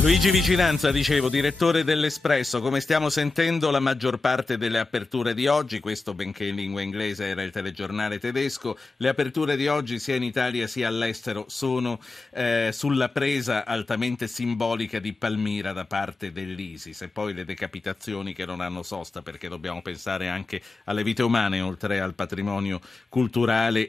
Luigi Vicinanza, dicevo, direttore dell'Espresso, come stiamo sentendo la maggior parte delle aperture di oggi, questo benché in lingua inglese era il telegiornale tedesco, le aperture di oggi sia in Italia sia all'estero sono eh, sulla presa altamente simbolica di Palmira da parte dell'ISIS e poi le decapitazioni che non hanno sosta perché dobbiamo pensare anche alle vite umane oltre al patrimonio culturale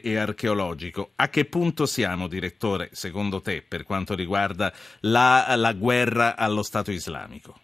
e archeologico. A che punto siamo, direttore, secondo te, per quanto riguarda la, la guerra? Guerra allo Stato islamico?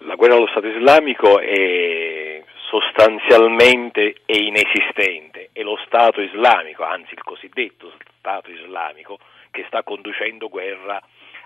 La guerra allo Stato islamico è sostanzialmente è inesistente, è lo Stato islamico, anzi il cosiddetto Stato islamico, che sta conducendo guerra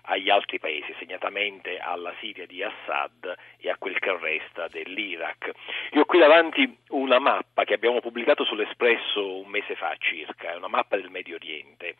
agli altri paesi, segnatamente alla Siria di Assad e a quel che resta dell'Iraq. Io ho qui davanti una mappa che abbiamo pubblicato sull'Espresso un mese fa circa, è una mappa del Medio Oriente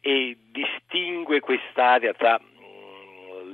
e distingue quest'area tra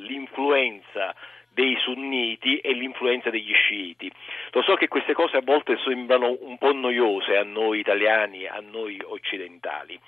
l'influenza dei sunniti e l'influenza degli sciiti. Lo so che queste cose a volte sembrano un po' noiose a noi italiani, a noi occidentali,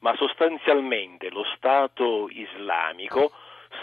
ma sostanzialmente lo Stato islamico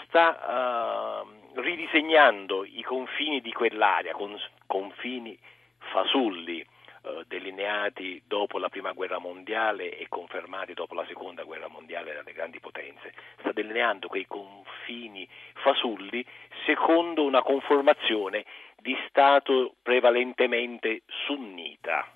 sta uh, ridisegnando i confini di quell'area, con confini fasulli eh, delineati dopo la prima guerra mondiale e confermati dopo la seconda guerra mondiale dalle grandi potenze, sta delineando quei confini fasulli secondo una conformazione di Stato prevalentemente sunnita.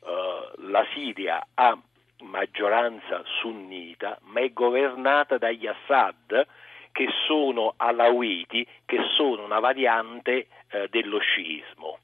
Uh, la Siria ha maggioranza sunnita, ma è governata dagli Assad, che sono alawiti, che sono una variante eh, dello sciismo.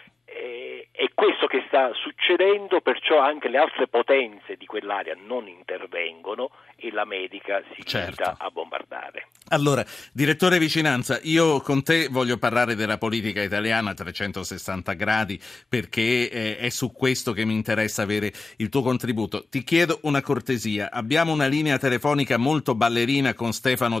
Eh, è questo che sta succedendo, perciò anche le altre potenze di quell'area non intervengono e l'America si certo. limita a bombardare. Allora, direttore Vicinanza, io con te voglio parlare della politica italiana a 360 gradi perché eh, è su questo che mi interessa avere il tuo contributo. Ti chiedo una cortesia. Abbiamo una linea telefonica molto ballerina con Stefano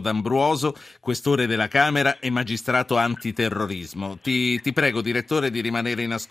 D'Ambruoso, questore della Camera e magistrato antiterrorismo. Ti, ti prego, direttore, di rimanere in ascolto.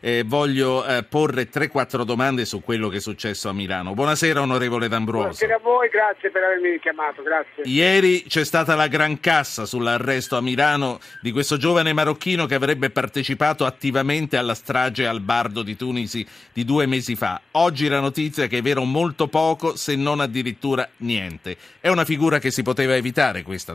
Eh, voglio eh, porre 3-4 domande su quello che è successo a Milano. Buonasera, onorevole D'Ambruoso. Buonasera a voi, grazie per avermi chiamato. Grazie. Ieri c'è stata la gran cassa sull'arresto a Milano di questo giovane marocchino che avrebbe partecipato attivamente alla strage al Bardo di Tunisi di due mesi fa. Oggi la notizia che è vero molto poco, se non addirittura niente. È una figura che si poteva evitare questa,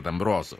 D'Ambroso.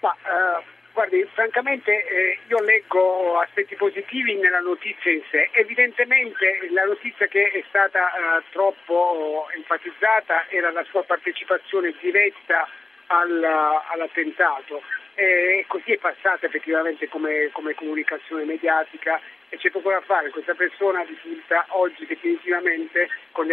Ma, uh, guardi, francamente eh, io leggo aspetti positivi nella notizia in sé. Evidentemente la notizia che è stata uh, troppo enfatizzata era la sua partecipazione diretta al, all'attentato. E così è passata effettivamente come, come, comunicazione mediatica. E c'è poco da fare, questa persona risulta oggi definitivamente con gli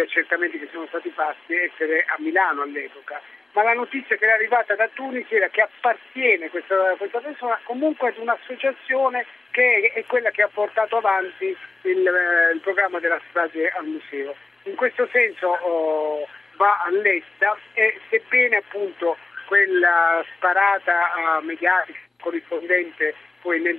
accertamenti che sono stati fatti essere a Milano all'epoca, ma la notizia che era arrivata da Tunisi era che appartiene questa, questa persona comunque ad un'associazione che è quella che ha portato avanti il, eh, il programma della strage al museo. In questo senso oh, va all'esta e sebbene appunto quella sparata mediatica corrispondente poi nel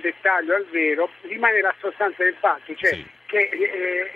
dettaglio al vero, rimane la sostanza del fatto, cioè sì. che eh,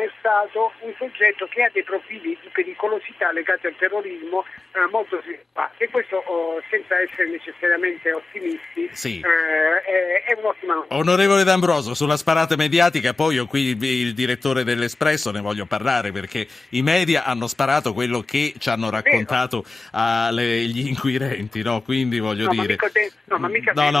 arrestato un soggetto che ha dei profili di pericolosità legati al terrorismo eh, molto sviluppati e questo oh, senza essere necessariamente ottimisti sì. eh, è, è, un'ottima notizia. Onorevole D'Ambroso, sulla sparata mediatica poi io qui il, il, direttore dell'Espresso ne voglio parlare perché i media hanno sparato quello che ci hanno raccontato alle, gli inquirenti, no? quindi voglio no, dire... Ma mica, no, ma mica no, no.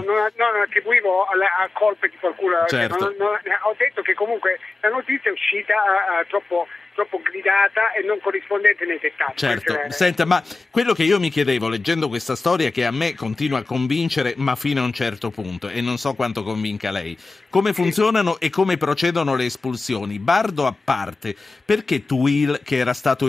Non, non, attribuivo a, a colpe di qualcuno, cioè, certo. cioè, non, ho detto che comunque la notizia è uscita uh, troppo troppo gridata e non corrispondente nei dettagli. Certo, senta, ma quello che io mi chiedevo leggendo questa storia che a me continua a convincere, ma fino a un certo punto, e non so quanto convinca lei, come funzionano sì. e come procedono le espulsioni? Bardo a parte, perché Tuil, che era stato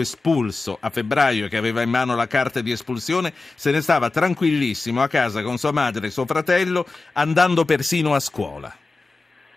espulso a febbraio e che aveva in mano la carta di espulsione, se ne stava tranquillissimo a casa con sua madre e suo fratello, andando persino a scuola?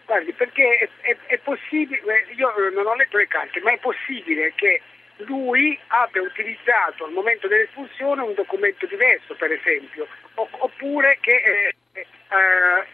Guardi, perché è, è, è, possibile, io non ho letto le carte, ma è possibile che lui abbia utilizzato al momento dell'espulsione un documento diverso, per esempio, oppure che eh, eh,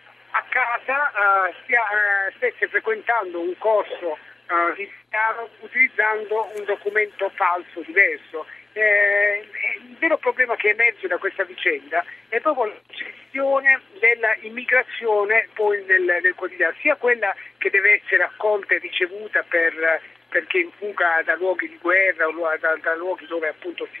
a casa eh, stia, eh, stesse frequentando un corso eh, di piano utilizzando un documento falso diverso. Eh, il vero problema che emerge da questa vicenda è proprio la gestione dell'immigrazione poi nel, nel quotidiano, sia quella che deve essere accolta e ricevuta per, perché in fuga da luoghi di guerra o da, da luoghi dove appunto si,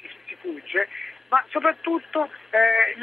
si, si fugge, ma soprattutto eh,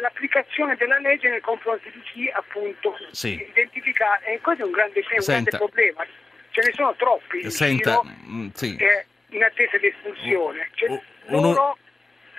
l'applicazione della legge nei confronti di chi appunto sì. identifica, e questo è un grande, un grande problema, ce ne sono troppi Senta, giro, mm, sì. eh, in attesa di espulsione. Cioè, uh, loro,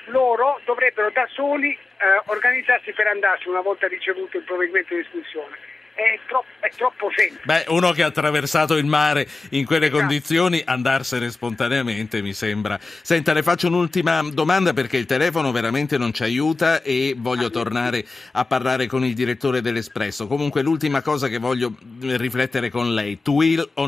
loro, dovrebbero da soli eh, organizzarsi per andarsi una volta ricevuto il provvedimento di espulsione è troppo, è troppo semplice. Beh, uno che ha attraversato il mare in quelle esatto. condizioni, andarsene spontaneamente mi sembra. Senta, le faccio un'ultima domanda perché il telefono veramente non ci aiuta e voglio ah, tornare a parlare con il direttore dell'Espresso. Comunque l'ultima cosa che voglio riflettere con lei, to will o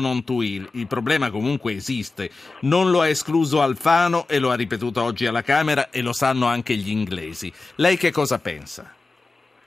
non to will? Il problema comunque esiste. Non lo ha escluso Alfano e lo ha ripetuto oggi alla Camera e lo sanno anche gli inglesi. Lei che cosa pensa?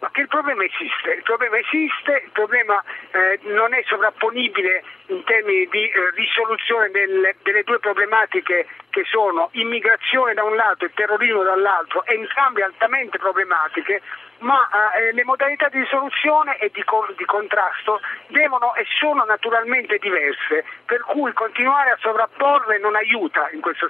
Ma che il problema esiste, il problema esiste, il problema eh, non è sovrapponibile in termini di eh, risoluzione del, delle due problematiche che sono immigrazione da un lato e terrorismo dall'altro, entrambe altamente problematiche, ma eh, le modalità di risoluzione e di, di, contrasto devono e sono naturalmente diverse, per cui continuare a sovrapporre non aiuta in questo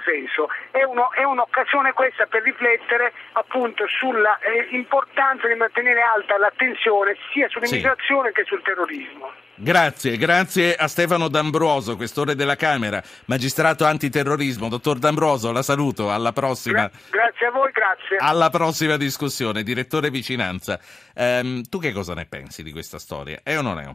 senso. È, uno, è un'occasione questa per riflettere appunto sull'importanza eh, di mantenere alta l'attenzione sia sull'immigrazione sì. che sul terrorismo. Grazie, grazie a Stefano D'Ambroso, questore della Camera, magistrato antiterrorismo. Dottor D'Ambroso, la saluto, alla prossima. Gra- grazie a voi, grazie. Alla prossima discussione, direttore vicinanza. Ehm, tu che cosa ne pensi di questa storia? È o non è un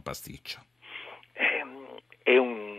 pasticcio? È un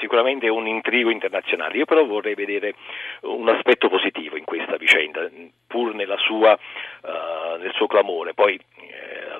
sicuramente un intrigo internazionale. Io però vorrei vedere un aspetto positivo in questa vicenda, pur sua, uh, nel suo clamore. Poi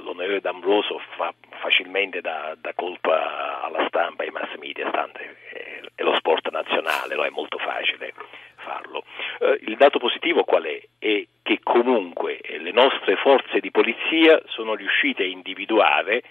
eh, l'onorevole D'Ambroso fa facilmente da, da, colpa alla stampa, ai mass media, stante è, è lo sport nazionale, no? è molto facile farlo. Uh, il dato positivo qual è? È che comunque le nostre forze di polizia sono riuscite a individuare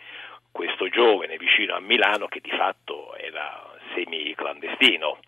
questo giovane vicino a Milano che di fatto era semi-clandestino,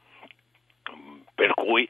per cui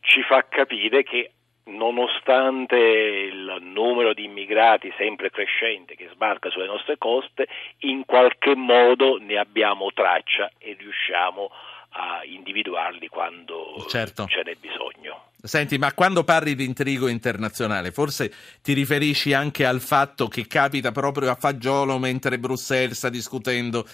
ci fa capire che nonostante il numero di immigrati sempre crescente che sbarca sulle nostre coste, in qualche modo ne abbiamo traccia e riusciamo a individuarli quando certo. ce n'è bisogno. Senti, ma quando parli di intrigo internazionale, forse ti riferisci anche al fatto che capita proprio a fagiolo mentre Bruxelles sta discutendo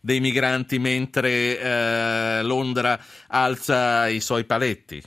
dei migranti, mentre eh, Londra alza i suoi paletti?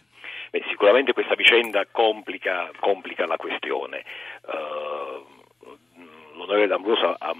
Sicuramente questa vicenda complica, complica la questione. Uh, l'onorevole D'Ambroso ha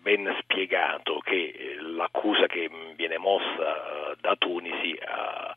ben spiegato che l'accusa che viene mossa uh, da Tunisi a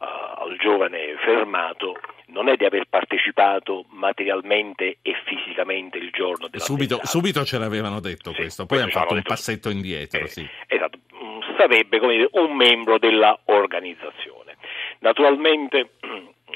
uh, al giovane fermato non è di aver partecipato materialmente e fisicamente il giorno della subito, subito ce l'avevano detto sì, questo, poi hanno fatto un passetto indietro. Eh, sì. Esatto, mm, sarebbe come dire, un membro della organizzazione. Naturalmente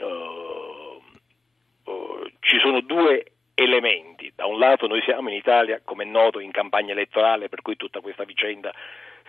uh, uh, ci sono due elementi. Da un lato noi siamo in Italia, come è noto, in campagna elettorale, per cui tutta questa vicenda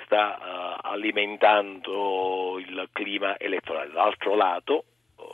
sta uh, alimentando il clima elettorale. Dall'altro lato,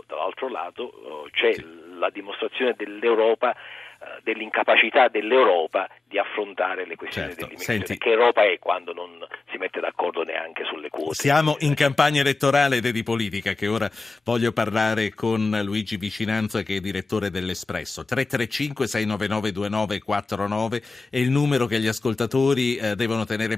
dall'altro lato uh, c'è sì. la dimostrazione dell'Europa uh, dell'incapacità dell'Europa di affrontare le questioni certo. dell'immigrazione. Senti, che Europa è quando non si mette d'accordo neanche sulle quote? Siamo in campagna elettorale ed è di politica che ora voglio parlare con Luigi Vicinanza che è direttore dell'Espresso. 335 699 2949 è il numero che gli ascoltatori eh, devono tenere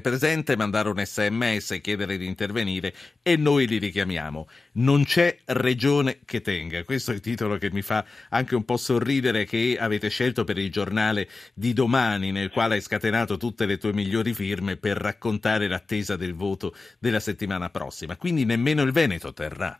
presente, mandare un sms, chiedere di intervenire e noi li richiamiamo. Non c'è regione che tenga. Questo è il titolo che mi fa anche un po' sorridere che avete scelto per il giornale di domani nel quale hai scatenato tutte le tue migliori firme per raccontare l'attesa del voto della settimana prossima. Quindi nemmeno il Veneto terrà.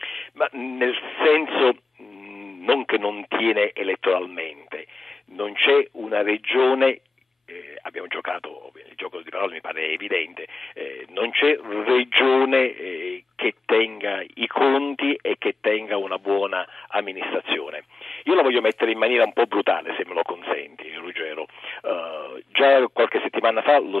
Ma nel senso non che non tiene elettoralmente, non c'è una regione eh, abbiamo giocato, il gioco di parole mi pare evidente, eh, non c'è regione eh, che tenga i conti e che tenga una buona amministrazione. Io la voglio mettere in maniera un po' brutale, se me lo consenti, Ruggero. Uh, già qualche settimana fa l'ho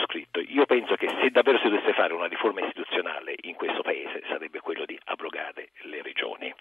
scritto, io penso che se davvero si dovesse fare una riforma istituzionale in questo Paese sarebbe quello di abrogare le regioni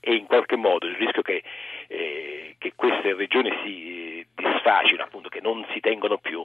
e in qualche modo il rischio che, eh, che queste regioni si disfacino, appunto che non si tengono più,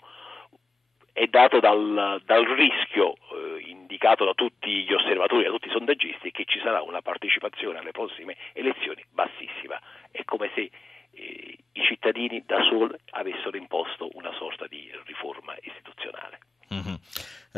è dato dal, dal rischio eh, indicato da tutti gli osservatori, da tutti i sondaggisti, che ci sarà una partecipazione alle prossime elezioni bassissima. È come se eh, i cittadini da soli avessero imposto una sorta di riforma istituzionale. Mm-hmm.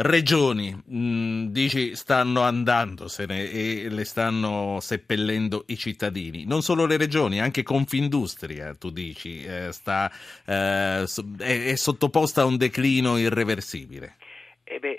Regioni, mh, mm, dici, stanno andandosene e le stanno seppellendo i cittadini. Non solo le regioni, anche Confindustria, tu dici, eh, sta, eh, è, è, sottoposta a un declino irreversibile. Eh beh,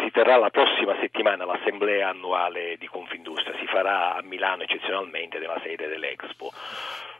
si terrà la prossima settimana l'assemblea annuale di Confindustria, si farà a Milano eccezionalmente nella sede dell'Expo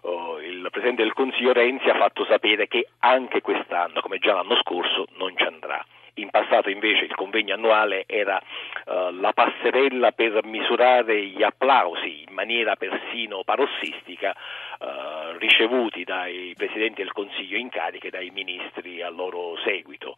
oh, il Presidente del Consiglio Renzi ha fatto sapere che anche quest'anno, come già l'anno scorso, non ci andrà. In passato invece il convegno annuale era uh, la passerella per misurare gli applausi in maniera persino parossistica uh, ricevuti dai Presidenti del Consiglio in carica e dai ministri a loro seguito.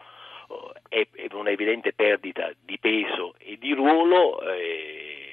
È, è, un'evidente perdita di peso e di ruolo. Eh,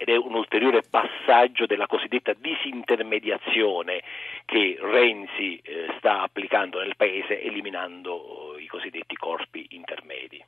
ed è un ulteriore passaggio della cosiddetta disintermediazione che Renzi eh, sta applicando nel Paese eliminando i cosiddetti corpi intermedi.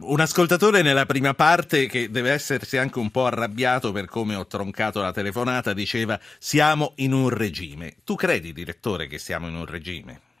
Un ascoltatore nella prima parte, che deve essersi anche un po' arrabbiato per come ho troncato la telefonata, diceva siamo in un regime. Tu credi, direttore, che siamo in un regime?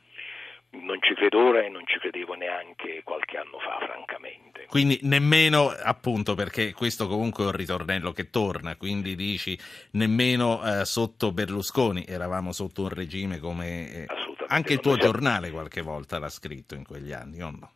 Non ci credo ora e non ci credevo neanche qualche anno fa, francamente. Quindi nemmeno, appunto, perché questo comunque è un ritornello che torna, quindi dici nemmeno eh, sotto Berlusconi eravamo sotto un regime come... Eh, anche il tuo giornale qualche volta l'ha scritto in quegli anni, o no?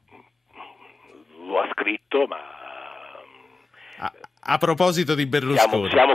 Lo ha scritto, ma... A, a proposito di Berlusconi... Siamo, siamo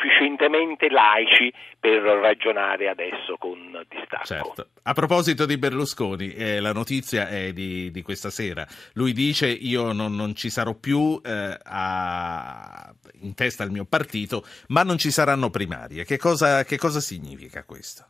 sufficientemente laici per ragionare adesso con distacco. Certo. A proposito di Berlusconi, eh, la notizia è di, di, questa sera. Lui dice io non, non ci sarò più eh, a, in testa al mio partito, ma non ci saranno primarie. Che cosa, che cosa significa questo?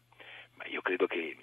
Ma io credo che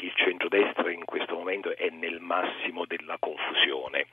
il centrodestra in questo momento è nel massimo della confusione,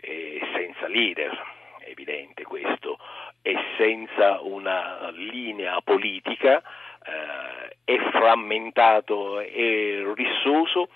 eh, senza leader, è evidente questo e senza una linea politica, eh, è frammentato, è rissoso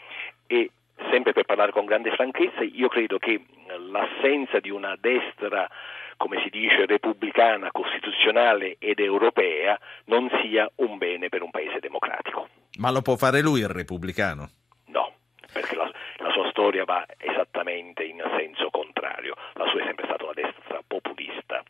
e sempre per parlare con grande franchezza, io credo che l'assenza di una destra, come si dice, repubblicana, costituzionale ed europea non sia un bene per un paese democratico. Ma lo può fare lui il repubblicano? No, perché la, la sua storia va esattamente in senso contrario. La sua è sempre stata una destra populista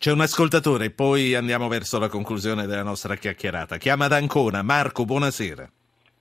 c'è un ascoltatore, poi andiamo verso la conclusione della nostra chiacchierata. Chiama da Ancona. Marco, buonasera.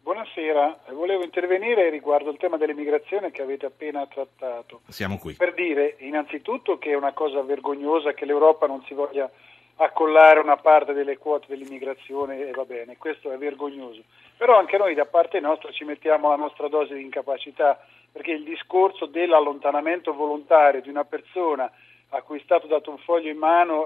Buonasera, volevo intervenire riguardo il tema dell'immigrazione che avete appena trattato. Siamo qui. Per dire innanzitutto che è una cosa vergognosa che l'Europa non si voglia accollare una parte delle quote dell'immigrazione e va bene, questo è vergognoso. Però anche noi da parte nostra ci mettiamo la nostra dose di incapacità perché il discorso dell'allontanamento volontario di una persona a cui è stato dato un foglio in mano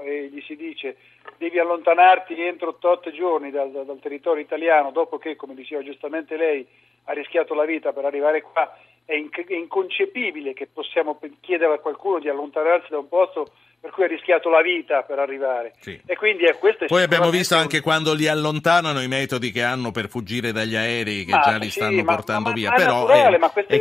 e gli si dice devi allontanarti entro 8 giorni dal, dal territorio italiano dopo che, come diceva giustamente lei, ha rischiato la vita per arrivare qua, è, inc- è inconcepibile che possiamo chiedere a qualcuno di allontanarsi da un posto per cui ha rischiato la vita per arrivare. Sì. E quindi è questo Poi abbiamo visto anche quando li allontanano i metodi che hanno per fuggire dagli aerei che ma, già li sì, stanno ma, portando ma, via. però naturale, è, è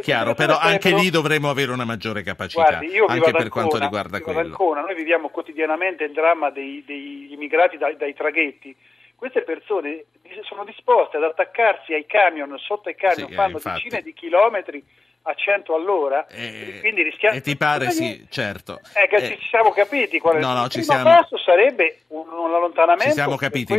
chiaro, però anche lì dovremo avere una maggiore capacità, Guardi, anche per quanto riguarda quello. Ancona, noi viviamo quotidianamente il dramma dei, degli immigrati dai, dai traghetti. Queste persone sono disposte ad attaccarsi ai camion, sotto ai camion, sì, fanno eh, decine di chilometri a 100 all'ora eh, quindi rischiamo... e ti pare sì certo. Eh, che eh, ci siamo capiti qual è no, no, il ci siamo... passo sarebbe un, un allontanamento ci siamo capiti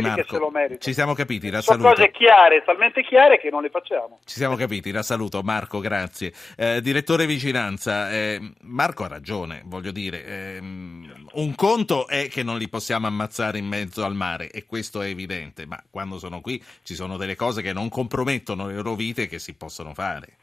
Marco. ci siamo capiti la sono cose chiare talmente chiare che non le facciamo. Ci siamo capiti la saluto Marco grazie. Eh, direttore vicinanza eh, Marco ha ragione voglio dire ehm, un conto è che non li possiamo ammazzare in mezzo al mare e questo è evidente ma quando sono qui ci sono delle cose che non compromettono le loro vite che si possono fare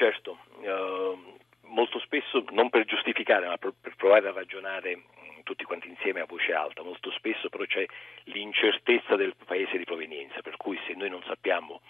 Certo, eh, molto spesso, non per giustificare, ma per, per provare a ragionare tutti quanti insieme a voce alta, molto spesso però c'è l'incertezza del paese di provenienza, per cui se noi non sappiamo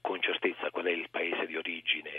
con certezza qual è il paese di origine,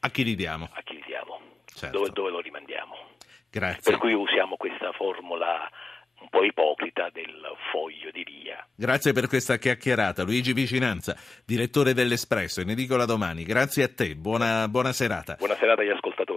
a chi li diamo? A chi li diamo? Certo. Dove, dove lo rimandiamo? Grazie. Per cui usiamo questa formula un po' ipocrita del foglio di via. Grazie per questa chiacchierata. Luigi Vicinanza, direttore dell'Espresso, in edicola domani. Grazie a te, buona, buona serata. Buona serata agli ascoltatori.